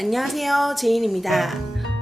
안녕하세요. 제인입니다.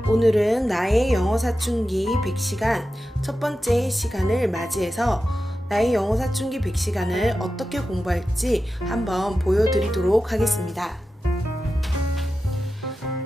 오늘은 나의 영어 사춘기 100시간 첫 번째 시간을 맞이해서 나의 영어 사춘기 100시간을 어떻게 공부할지 한번 보여드리도록 하겠습니다.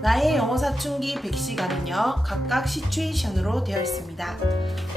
나의 영어 사춘기 100시간은요, 각각 시츄에이션으로 되어 있습니다.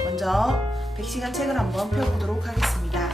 먼저 100시간 책을 한번 펴보도록 하겠습니다.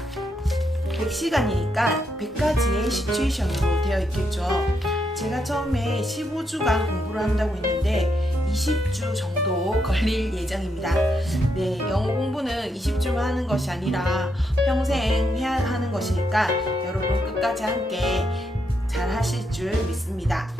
100시간이니까 100가지의 시츄에이션으로 되어 있겠죠. 제가 처음에 15주간 공부를 한다고 했는데 20주 정도 걸릴 예정입니다. 네, 영어 공부는 20주만 하는 것이 아니라 평생 해야 하는 것이니까 여러분 끝까지 함께 잘 하실 줄 믿습니다.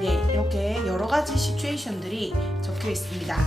네, 이렇게 여러 가지 시츄에이션들이 적혀 있습니다.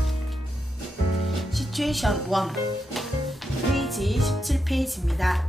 시츄에이션 1 페이지 17페이지입니다.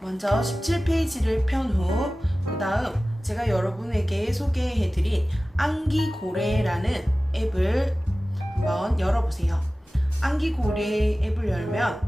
먼저 17페이지를 편 후 그 다음 제가 여러분에게 소개해드린 안기고래라는 앱을 한번 열어보세요. 안기고래 앱을 열면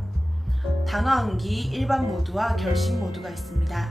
단어 암기 일반 모드와 결심 모드가 있습니다.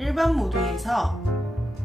일반 모드에서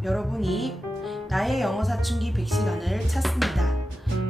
여러분이 나의 영어 사춘기 100시간을 찾습니다.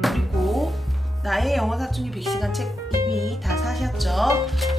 그리고 나의 영어 사춘기 100시간 책 이미 다 사셨죠?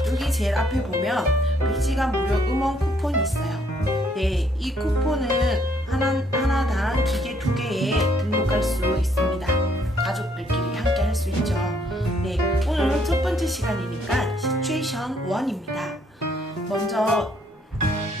여기 제일 앞에 보면 100시간 무료 음원 쿠폰이 있어요. 네, 이 쿠폰은 하나, 하나당 기계 두 개에 등록할 수 있습니다. 가족들끼리 함께 할 수 있죠. 네, 오늘 첫 번째 시간이니까 시츄에이션 1입니다. 먼저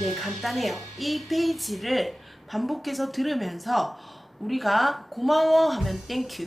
네, 간단해요. 이 페이지를 반복해서 들으면서 우리가 고마워 하면 땡큐.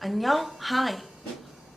안녕, hi.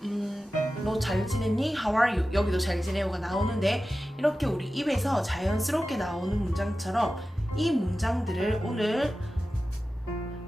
음, 너 잘 지냈니? How are you? 여기도 잘 지내요가 나오는데 이렇게 우리 입에서 자연스럽게 나오는 문장처럼 이 문장들을 오늘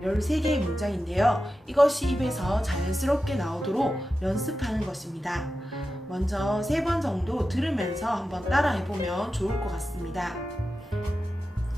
13개의 문장인데요. 이것이 입에서 자연스럽게 나오도록 연습하는 것입니다. 먼저 세 번 정도 들으면서 한번 따라해보면 좋을 것 같습니다.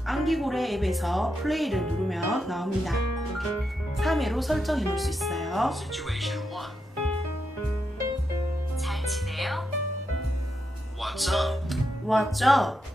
안기고래 앱에서 플레이를 누르면 나옵니다. 3회로 설정해 놓을 수 있어요. What's up? What's up?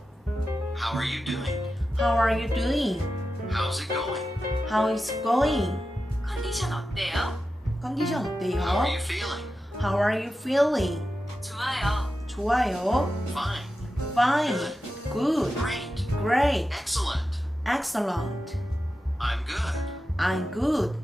How are you doing? How are you doing? How's it going? How is going? 컨디션 어때요? 컨디션 How 어때요? are you feeling? How are you feeling? 좋아요. 좋아요. Fine. Fine. Good. Great. Great. Excellent. Excellent. I'm good. I'm good.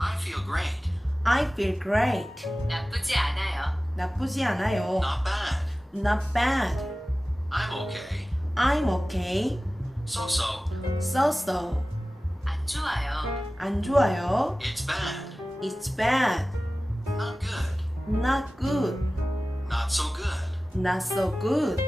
I feel great. I feel great. 나쁘지 않아요. 나쁘지 않아요. Not bad. Not bad. I'm okay. I'm okay. So so. So so. 안 좋아요. 안 좋아요. It's bad. It's bad. Not good. Not good. Not so good. Not so good.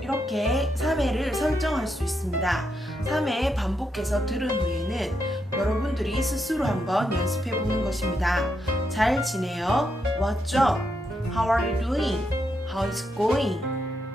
이렇게 3회를 설정할 수 있습니다. 3회 반복해서 들은 후에는 여러분들이 스스로 한번 연습해 보는 것입니다. 잘 지내요? What's up? How are you doing? How is going?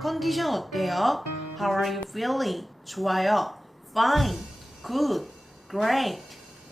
컨디션 어때요? How are you feeling? 좋아요. Fine. Good. Great.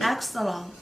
Excellent.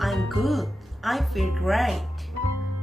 I'm good. I feel great.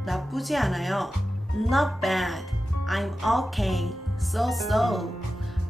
나쁘지 않아요. Not bad. I'm okay. So so.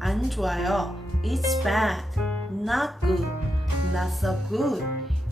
안 좋아요. It's bad. Not good. Not so good.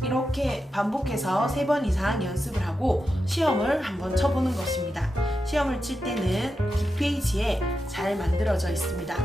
이렇게 반복해서 세 번 이상 연습을 하고 시험을 한번 쳐보는 것입니다. 시험을 칠 때는 뒷페이지에 잘 만들어져 있습니다.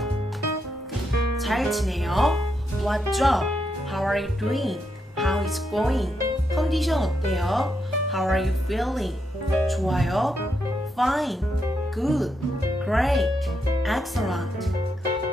잘 지내요? What's up? How are you doing? How is going? 컨디션 어때요? How are you feeling? 좋아요? Fine. Good. Great. Excellent.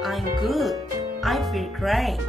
I'm good. I feel great.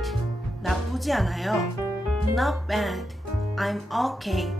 나쁘지 않아요. Not bad. I'm okay.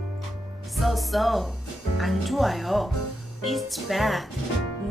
So so. 안 좋아요. It's bad.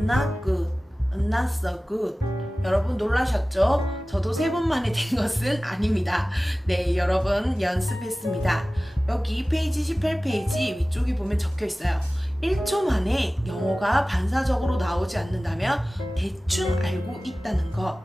Not good. Not so good. 여러분 놀라셨죠? 저도 세 번 만에 된 것은 아닙니다. 네, 여러분 연습했습니다. 여기 페이지 18페이지 위쪽에 보면 적혀 있어요. 1초 만에 영어가 반사적으로 나오지 않는다면 대충 알고 있다는 것.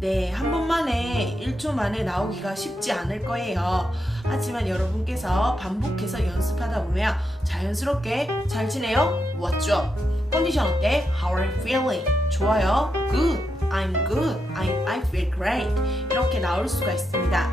네, 한 번만에 1초 만에 나오기가 쉽지 않을 거예요. 하지만 여러분께서 반복해서 연습하다 보면 자연스럽게 잘 지내요? What's up? 컨디션 어때? How are you feeling? 좋아요? Good. I'm good. I, I feel great. 이렇게 나올 수가 있습니다.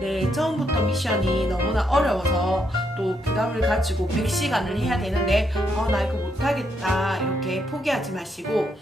네, 처음부터 미션이 너무나 어려워서 또 부담을 가지고 100시간을 해야 되는데 어, 나 이거 못하겠다 이렇게 포기하지 마시고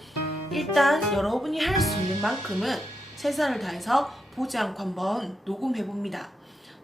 일단 여러분이 할 수 있는 만큼은 최선을 다해서 보지 않고 한번 녹음해 봅니다.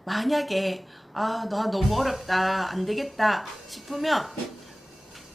만약에 아, 나 너무 어렵다, 안 되겠다 싶으면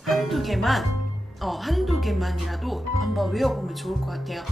한두 개만, 어, 한두 개만이라도 한번 외워보면 좋을 것 같아요.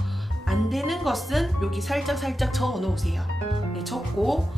안 되는 것은 여기 살짝 살짝 적어 놓으세요. 네, 적고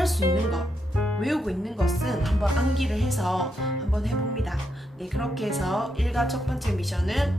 할 수 있는 것, 외우고 있는 것은 한번 암기를 해서 한번 해봅니다. 네, 그렇게 해서 1과 첫 번째 미션은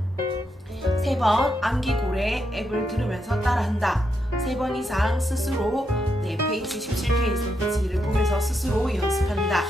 세 번 암기 고래 앱을 들으면서 따라한다. 세 번 이상 스스로 네, 페이지 17페이지를 보면서 스스로 연습한다.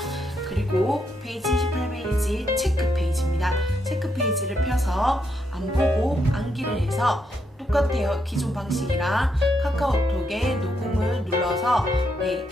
그리고 페이지 18페이지 체크 페이지입니다. 체크 페이지를 펴서 안 보고 암기를 해서 똑같아요. 기존 방식이랑 카카오톡에 녹음을 눌러서 네,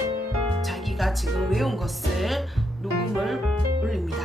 자기가 지금 외운 것을 녹음을 올립니다.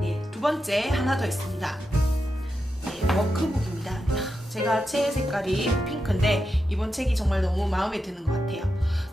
네, 두 번째 하나 더 있습니다. 네, 워크북입니다. 제가 책 색깔이 핑크인데 이번 책이 정말 너무 마음에 드는 것 같아요.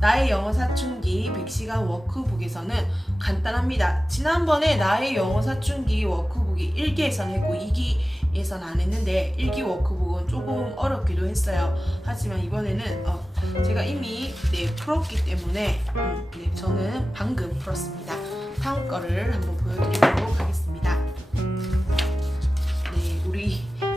나의 영어 사춘기 100시간 워크북에서는 간단합니다. 지난번에 나의 영어 사춘기 워크북이 1기에서는 했고 2기 에서는 안 했는데 1기 워크북은 조금 어렵기도 했어요. 하지만 이번에는 어, 제가 이미 네, 풀었기 때문에 음, 네, 저는 방금 풀었습니다. 다음 거를 한번 보여드리도록 하겠습니다. 네, 우리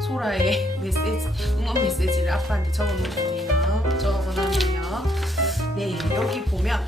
소라의 메시지, 응원 메시지를 아빠한테 적어놓으셨네요. 적어놨네요. 네, 여기 보면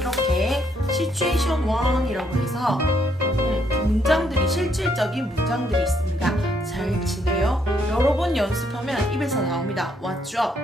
이렇게 situation 1이라고 해서 음, 문장들이 실질적인 문장들이 있습니다. 잘 지내요? 여러 번 연습하면 입에서 나옵니다. What's up?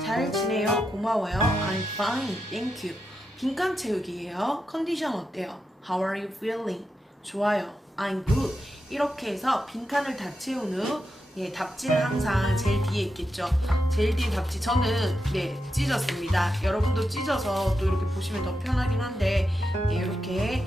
잘 지내요? 고마워요. I'm fine. Thank you. 빈칸 채우기예요. 컨디션 어때요? How are you feeling? 좋아요. I'm good. 이렇게 해서 빈칸을 다 채운 후 예, 답지는 항상 제일 뒤에 있겠죠. 제일 뒤에 답지 저는 네 찢었습니다. 여러분도 찢어서 또 이렇게 보시면 더 편하긴 한데 네, 이렇게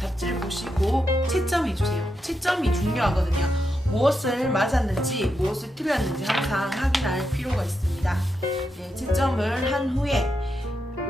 답지를 보시고 채점해 주세요. 채점이 중요하거든요. 무엇을 맞았는지 무엇을 틀렸는지 항상 확인할 필요가 있습니다. 네, 채점을 한 후에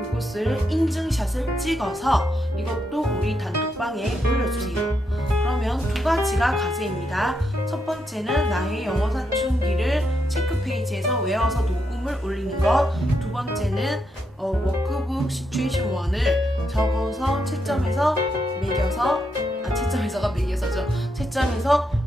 이것을 인증샷을 찍어서 이것도 우리 단톡방에 올려주세요. 그러면 두 가지가 과제입니다. 첫 번째는 나의 영어 사춘기를 체크 페이지에서 외워서 녹음을 올리는 것. 두 번째는 어, 워크북 시츄에이션 1을 적어서 채점해서 매겨서 아 채점해서가 매겨서죠. 채점해서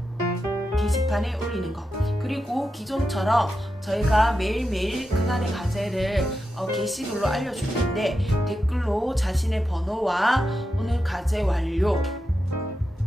게시판에 올리는 것. 그리고 기존처럼 저희가 매일매일 그날의 과제를 어, 게시글로 알려줄 텐데 댓글로 자신의 번호와 오늘 과제 완료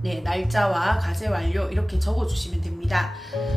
네, 날짜와 과제 완료 이렇게 적어주시면 됩니다.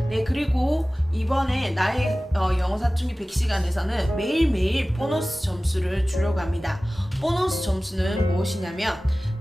네, 그리고 이번에 나의 어, 영어 사춘기 100시간에서는 매일매일 보너스 점수를 주려고 합니다. 보너스 점수는 무엇이냐면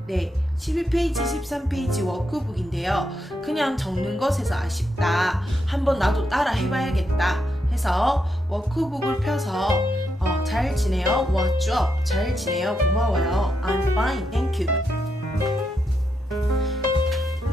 네, 12페이지, 13페이지 워크북인데요. 그냥 적는 것에서 아쉽다. 한번 나도 따라 해봐야겠다. 해서 워크북을 펴서 어, 잘 지내요. What's up? 잘 지내요. 고마워요. I'm fine. Thank you.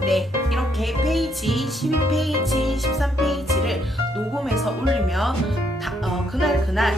네, 이렇게 페이지 12페이지, 13페이지를 녹음해서 올리면 다, 어, 그날 그날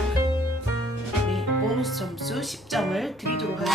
네, 보너스 점수 10점을 드리도록 하겠습니다.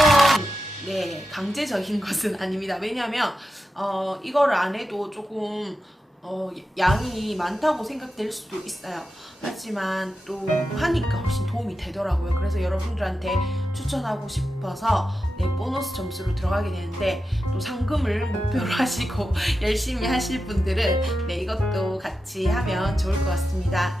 이건 네, 강제적인 것은 아닙니다. 왜냐하면 어, 이거를 안 해도 조금 어, 양이 많다고 생각될 수도 있어요. 하지만 또 하니까 훨씬 도움이 되더라고요. 그래서 여러분들한테 추천하고 싶어서 네, 보너스 점수로 들어가게 되는데 또 상금을 목표로 하시고 열심히 하실 분들은 네, 이것도 같이 하면 좋을 것 같습니다.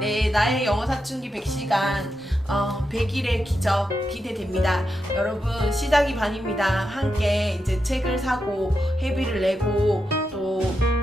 네, 나의 영어 사춘기 100시간 어, 100일의 기적 기대됩니다. 여러분 시작이 반입니다. 함께 이제 책을 사고 회비를 내고 또 어,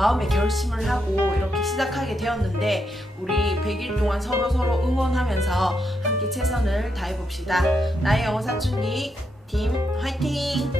마음의 결심을 하고 이렇게 시작하게 되었는데 우리 100일 동안 서로 서로 응원하면서 함께 최선을 다해 봅시다. 나의 영어 사춘기 팀 화이팅!